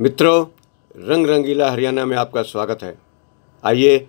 मित्रों रंग रंगीला हरियाणा में आपका स्वागत है। आइए,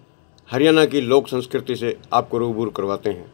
हरियाणा की लोक संस्कृति से आपको रूबरू करवाते हैं।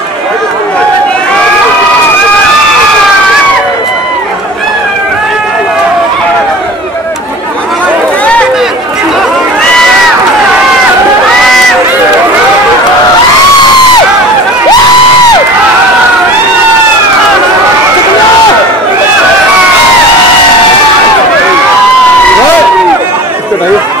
没有。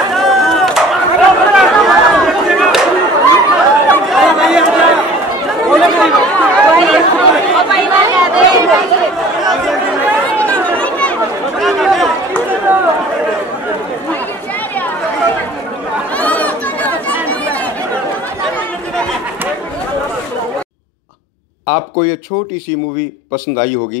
आपको ये छोटी सी मूवी पसंद आई होगी।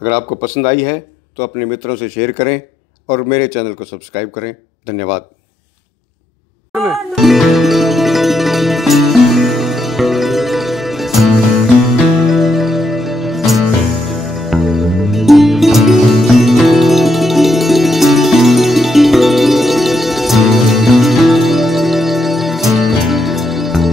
अगर आपको पसंद आई है तो अपने मित्रों से शेयर करें और मेरे चैनल को सब्सक्राइब करें। धन्यवाद।